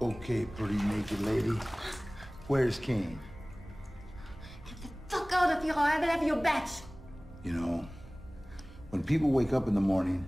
Okay, pretty naked lady. Where's Kane? Get the fuck out of here or I will have your badge. You know, when people wake up in the morning,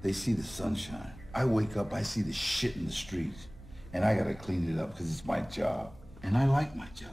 they see the sunshine. I wake up, I see the shit in the streets. And I gotta clean it up because it's my job. And I like my job.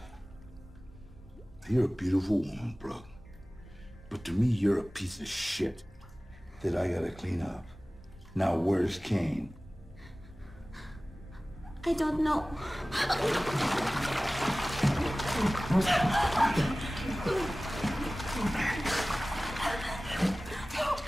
You're a beautiful woman, bro. But to me, you're a piece of shit that I gotta clean up. Now, where's Kane? I don't know.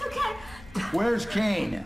okay. Where's Kane?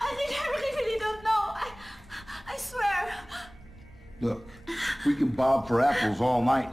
I really, I really, really don't know. I, I swear. Look, we can bob for apples all night,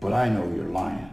but I know you're lying.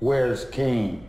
Where's Kane?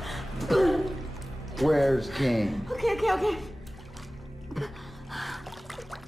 Where's Kane? Okay, okay, okay.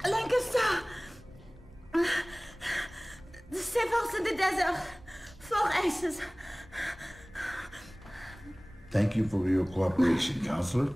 Lancaster. The Sephars in the desert. Four aces. Thank you for your cooperation, counselor.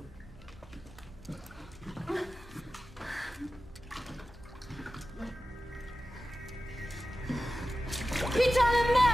Putain de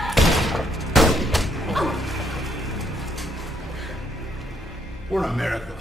We're in America.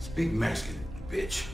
Speak Mexican, bitch.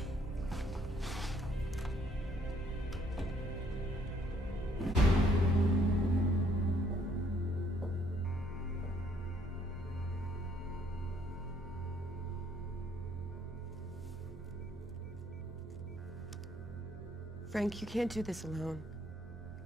Frank, you can't do this alone.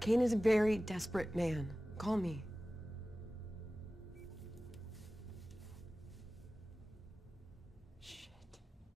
Kane is a very desperate man. Call me.